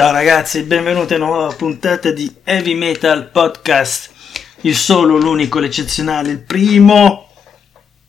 Ciao ragazzi, benvenuti a una nuova puntata di Heavy Metal Podcast, il solo, l'unico, l'eccezionale, il primo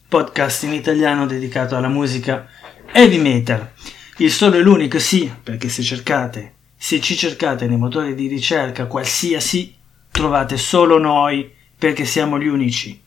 podcast in italiano dedicato alla musica heavy metal. Il solo e l'unico, sì, perché se cercate, se ci cercate nei motori di ricerca qualsiasi, trovate solo noi, perché siamo gli unici.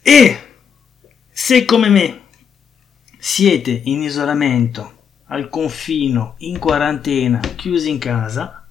E se come me siete in isolamento al confino, in quarantena, chiusi in casa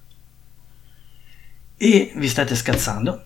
e vi state scazzando.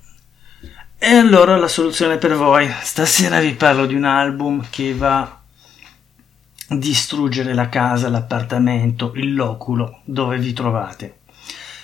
E allora la soluzione per voi. Stasera vi parlo di un album che va a distruggere la casa, l'appartamento, il loculo dove vi trovate.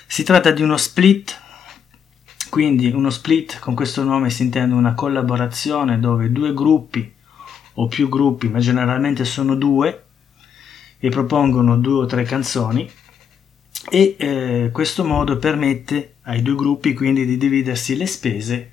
Si tratta di uno split, quindi uno split con questo nome si intende una collaborazione dove due gruppi o più gruppi, ma generalmente sono due, propongono due o tre canzoni e eh, questo modo permette ai due gruppi quindi di dividersi le spese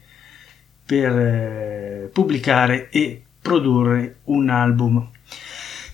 per eh, pubblicare e produrre un album.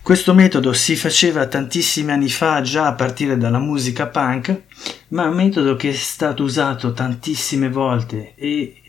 Questo metodo si faceva tantissimi anni fa già a partire dalla musica punk, ma è un metodo che è stato usato tantissime volte e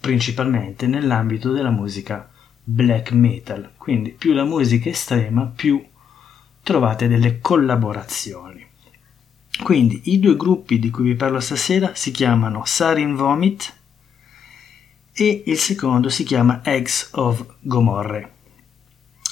principalmente nell'ambito della musica black metal. Quindi più la musica estrema, più trovate delle collaborazioni. Quindi i due gruppi di cui vi parlo stasera si chiamano Sarin Vomit e il secondo si chiama Eggs of Gomorre.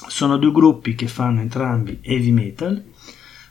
Sono due gruppi che fanno entrambi heavy metal,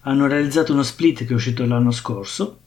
hanno realizzato uno split che è uscito l'anno scorso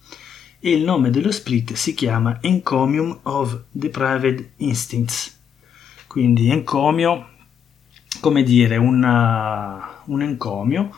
e il nome dello split si chiama Encomium of Depraved Instincts. Quindi encomio, come dire, una, un encomio,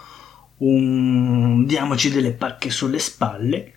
un diamoci delle pacche sulle spalle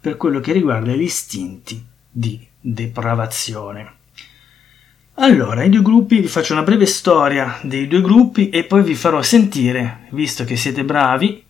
per quello che riguarda gli istinti di depravazione. Allora, i due gruppi, vi faccio una breve storia dei due gruppi e poi vi farò sentire, visto che siete bravi,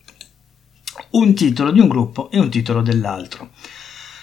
un titolo di un gruppo e un titolo dell'altro.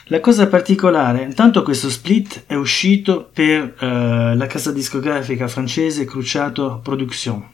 La cosa particolare, intanto questo split è uscito per eh, la casa discografica francese Cruciato Production,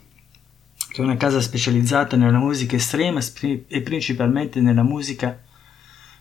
che è una casa specializzata nella musica estrema e principalmente nella musica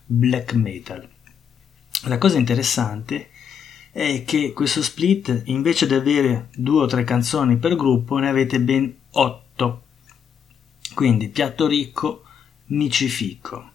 black metal. La cosa interessante è che questo split, invece di avere due o tre canzoni per gruppo, ne avete ben otto. Quindi piatto ricco, micifico.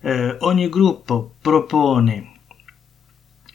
Eh, ogni gruppo propone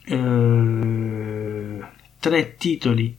eh, tre titoli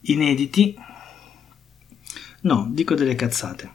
inediti No, dico delle cazzate.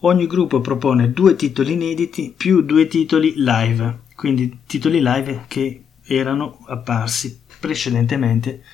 Ogni gruppo propone due titoli inediti più due titoli live, quindi titoli live che erano apparsi precedentemente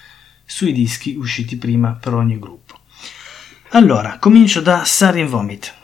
sui dischi usciti prima per ogni gruppo. Allora, comincio da Sarin Vomit.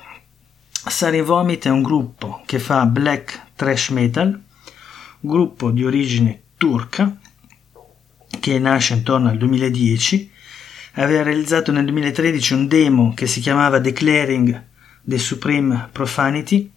Sarin Vomit è un gruppo che fa black trash metal, gruppo di origine turca che nasce intorno al 2010 aveva realizzato nel 2013 un demo che si chiamava Declaring the Supreme Profanity,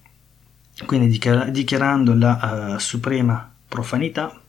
quindi dichiarando la uh, suprema profanità.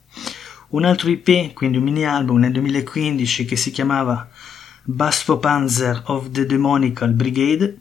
Un altro IP, quindi un mini album nel 2015 che si chiamava Basfo Panzer of the Demonical Brigade.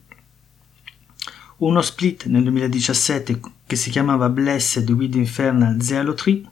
Uno split nel 2017 che si chiamava Blessed with Infernal Zealotry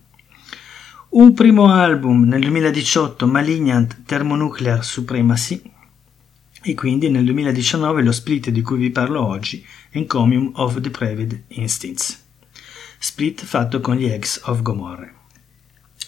un primo album nel 2018 Malignant Thermonuclear Supremacy. E quindi nel 2019 lo split di cui vi parlo oggi, Encomium of Depraved Instincts, split fatto con gli ex of Gomorre.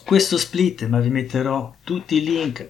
Questo split, ma vi metterò tutti i link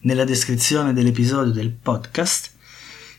nella descrizione dell'episodio del podcast,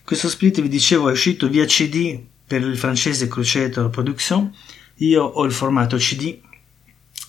questo split vi dicevo è uscito via CD per il francese Crusader Production, io ho il formato CD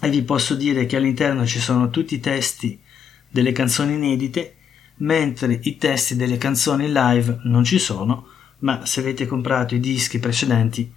e vi posso dire che all'interno ci sono tutti i testi delle canzoni inedite, mentre i testi delle canzoni live non ci sono, ma se avete comprato i dischi precedenti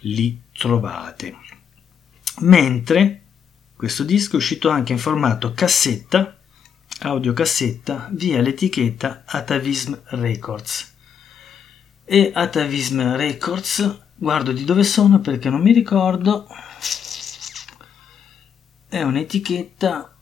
li trovate. Mentre questo disco è uscito anche in formato cassetta, audiocassetta, via l'etichetta Atavism Records. E Atavism Records, guardo di dove sono perché non mi ricordo, è un'etichetta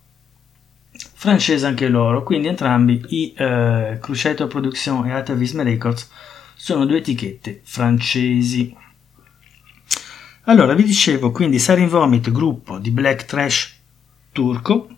francese anche loro, quindi entrambi i eh, Crucetto Production e Atavism Records sono due etichette francesi. Allora, vi dicevo quindi Sarin Vomit, gruppo di black trash turco.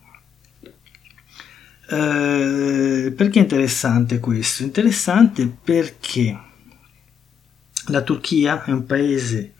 Eh, perché è interessante questo? Interessante perché la Turchia è un paese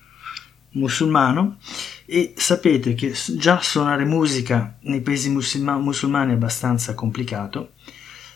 musulmano e sapete che già suonare musica nei paesi musulma- musulmani è abbastanza complicato,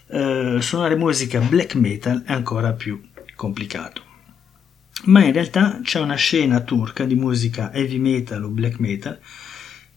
eh, suonare musica black metal è ancora più complicato. Ma in realtà c'è una scena turca di musica heavy metal o black metal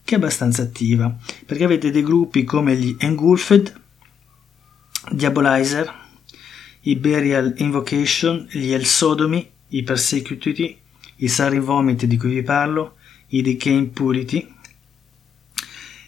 che è abbastanza attiva, perché avete dei gruppi come gli Engulfed, Diabolizer, i Burial Invocation, gli El Sodomy, i Persecuted, i Sari Vomit di cui vi parlo, i Decay Impurity,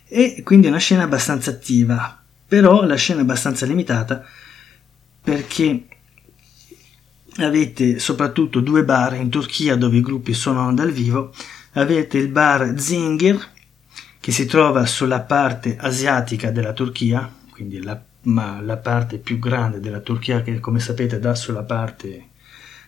e quindi è una scena abbastanza attiva, però la scena è abbastanza limitata perché avete soprattutto due bar in Turchia dove i gruppi suonano dal vivo, avete il bar Zinger che si trova sulla parte asiatica della Turchia, quindi la, la parte più grande della Turchia che come sapete dà sulla parte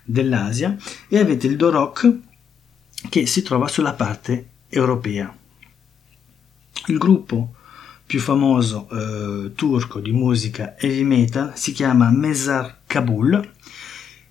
dell'Asia, e avete il Dorok che si trova sulla parte europea. Il gruppo più famoso eh, turco di musica heavy metal si chiama Mezar Kabul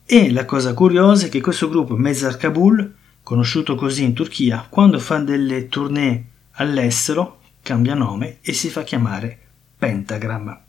e la cosa curiosa è che questo gruppo Mezar Kabul, conosciuto così in Turchia, quando fa delle tournée all'estero cambia nome e si fa chiamare Pentagram.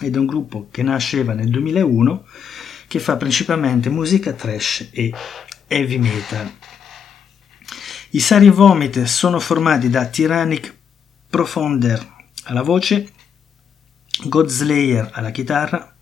Ed è un gruppo che nasceva nel 2001 che fa principalmente musica trash e heavy metal. I Sari Vomit sono formati da Tyrannic Profonder alla voce, Godslayer alla chitarra,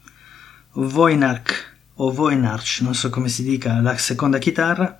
Voinarch o Voinarch, non so come si dica la seconda chitarra,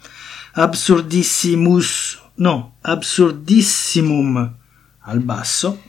Absurdissimus no, Absurdissimum al basso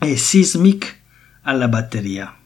e Sismic alla batteria.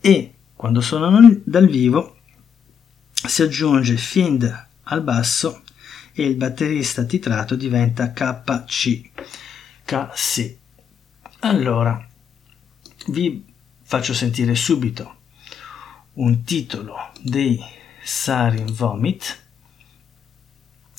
E quando suonano dal vivo si aggiunge Fiend al basso e il batterista titrato diventa KC. KC. Allora, vi faccio sentire subito un titolo dei Sarin Vomit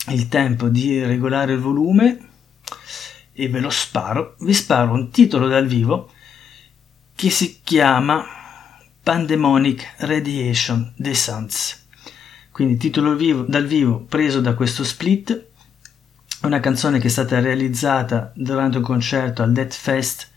il tempo di regolare il volume e ve lo sparo. Vi sparo un titolo dal vivo che si chiama Pandemonic Radiation The. Quindi titolo vivo, dal vivo preso da questo split, una canzone che è stata realizzata durante un concerto al Death Fest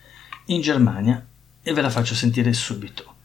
in Germania e ve la faccio sentire subito.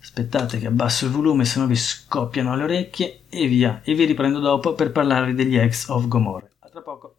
Aspettate che abbasso il volume, se no vi scoppiano le orecchie e via. E vi riprendo dopo per parlarvi degli ex of Gomorrah. A tra poco.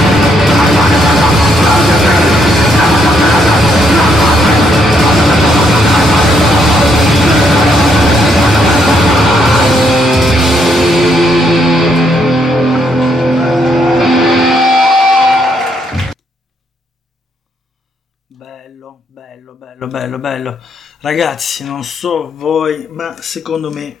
Bello, bello. Ragazzi, non so voi, ma secondo me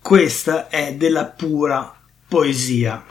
questa è della pura poesia.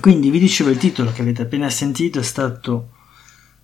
Quindi vi dicevo il titolo che avete appena sentito è stato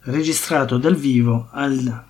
registrato dal vivo al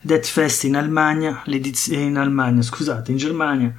Death Fest in Almania, in Almania, scusate, in Germania,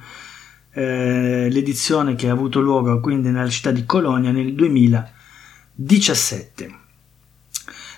eh, l'edizione che ha avuto luogo quindi nella città di Colonia nel 2017.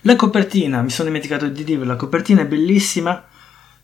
La copertina, mi sono dimenticato di dire, la copertina è bellissima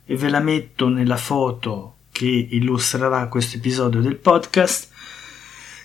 e ve la metto nella foto che illustrerà questo episodio del podcast.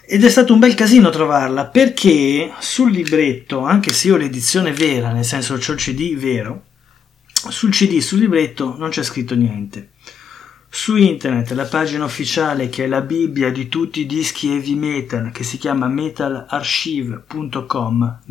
Ed è stato un bel casino trovarla perché sul libretto, anche se io ho l'edizione vera, nel senso c'ho il CD vero, sul CD, sul libretto non c'è scritto niente. Su internet la pagina ufficiale che è la Bibbia di tutti i dischi heavy metal che si chiama metalarchive.com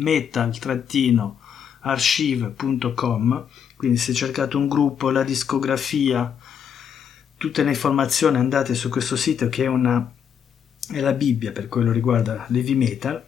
metal-archive.com quindi se cercate un gruppo, la discografia, tutte le informazioni andate su questo sito che è, una, è la Bibbia per quello riguarda l'heavy metal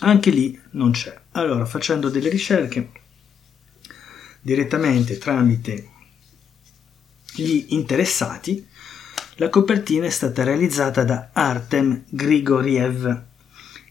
anche lì non c'è. Allora facendo delle ricerche direttamente tramite gli interessati, la copertina è stata realizzata da Artem Grigoriev,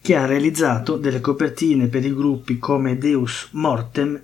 che ha realizzato delle copertine per i gruppi come Deus Mortem,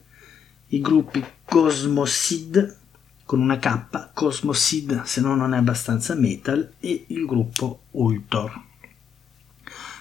i gruppi Cosmosid con una K, Cosmosid se no non è abbastanza metal, e il gruppo Ultor.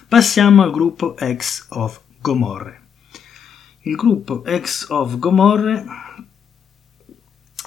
Passiamo al gruppo X of Gomorre. Il gruppo X of Gomorre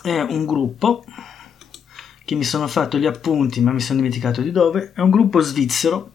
è un gruppo che mi sono fatto gli appunti ma mi sono dimenticato di dove, è un gruppo svizzero,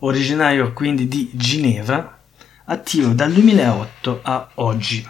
originario quindi di Ginevra, attivo dal 2008 a oggi.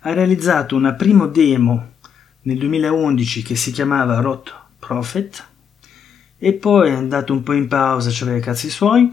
Ha realizzato una prima demo nel 2011 che si chiamava Rot Prophet e poi è andato un po' in pausa, cioè i cazzi suoi,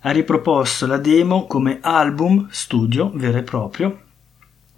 ha riproposto la demo come album studio vero e proprio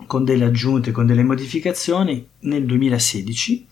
con delle aggiunte, con delle modificazioni nel 2016,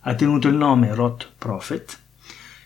ha tenuto il nome Rot Prophet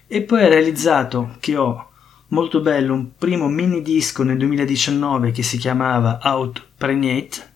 e poi ha realizzato che ho molto bello un primo mini disco nel 2019 che si chiamava Out Pregnate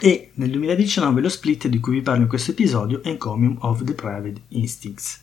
e nel 2019 lo split di cui vi parlo in questo episodio Encomium of the Private Instincts.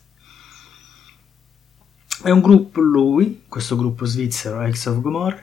È un gruppo lui, questo gruppo svizzero Ex of Gomorrah,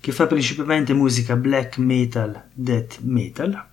che fa principalmente musica black metal, death metal,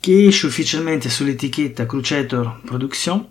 che esce ufficialmente sull'etichetta Cruciator Production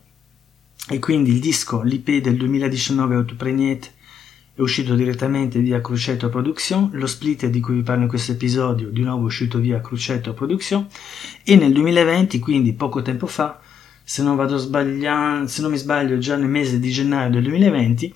e quindi il disco, l'IP del 2019 Autopregnate è uscito direttamente via Cruciator Production, lo split di cui vi parlo in questo episodio di nuovo è uscito via Cruciator Production e nel 2020, quindi poco tempo fa, se non, vado sbagliando, se non mi sbaglio già nel mese di gennaio del 2020,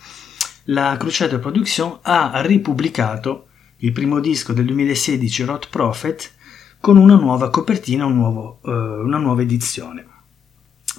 la Cruciator Production ha ripubblicato il primo disco del 2016, Rot Prophet, con una nuova copertina, un nuovo, uh, una nuova edizione.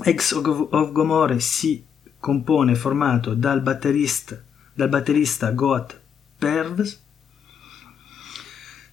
Ex of Gomorre si compone formato dal batterista, dal batterista Goat Pervs,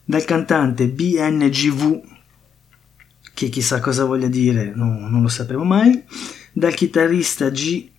dal cantante BNGV, che chissà cosa voglia dire, no, non lo sapremo mai, dal chitarrista G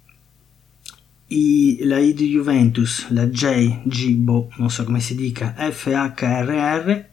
i, la I di Juventus, la J, G, boh, non so come si dica, FHRR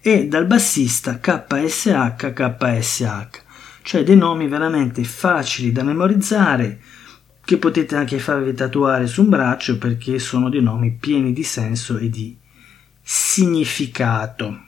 e dal bassista KSH, KSH, cioè dei nomi veramente facili da memorizzare che potete anche farvi tatuare su un braccio perché sono dei nomi pieni di senso e di significato.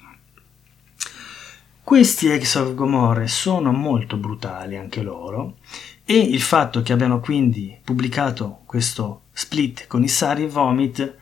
Questi ex of Gomorre sono molto brutali anche loro e il fatto che abbiano quindi pubblicato questo split con i Sari Vomit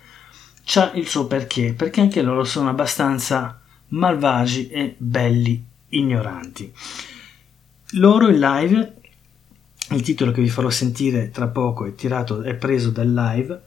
c'ha il suo perché, perché anche loro sono abbastanza malvagi e belli ignoranti. Loro in live, il titolo che vi farò sentire tra poco è tirato, è preso dal live.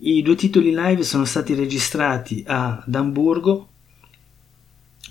I due titoli live sono stati registrati ad Amburgo,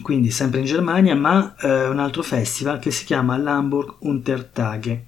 quindi sempre in Germania, ma eh, un altro festival che si chiama l'Hamburg Untertage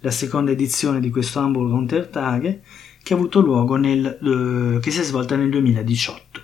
la seconda edizione di questo Hamburg Untertage che nel, uh, che si è svolta nel 2018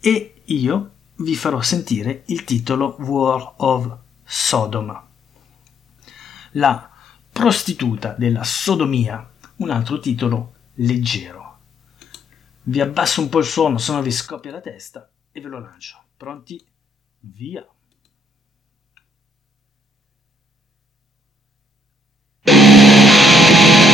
e io vi farò sentire il titolo War of Sodoma la prostituta della sodomia un altro titolo leggero. Vi abbasso un po' il suono se no vi scoppia la testa e ve lo lancio. Pronti? Via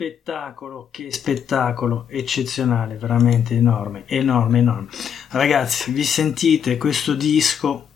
spettacolo, che spettacolo eccezionale, veramente enorme, enorme, enorme. Ragazzi, vi sentite questo disco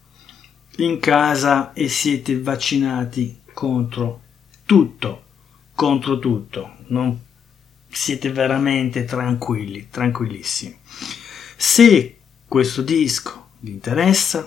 in casa e siete vaccinati contro tutto, contro tutto. Non siete veramente tranquilli, tranquillissimi. Se questo disco vi interessa,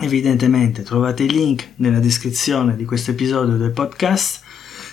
evidentemente trovate il link nella descrizione di questo episodio del podcast.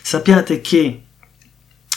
Sappiate che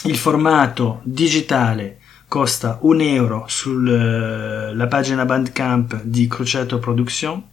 il formato digitale costa un euro sulla eh, pagina Bandcamp di Crociato Production.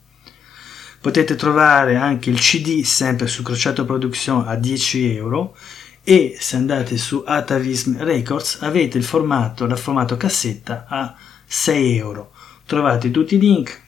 Potete trovare anche il CD sempre su Crociato Production a 10 euro e se andate su Atavism Records avete il formato, il formato cassetta a 6 euro. Trovate tutti i link.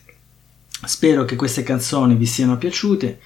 Spero che queste canzoni vi siano piaciute.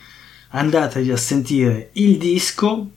Andatevi a sentire il disco.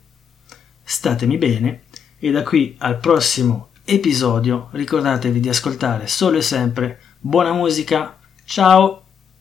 Statemi bene e da qui al prossimo episodio ricordatevi di ascoltare solo e sempre buona musica. Ciao!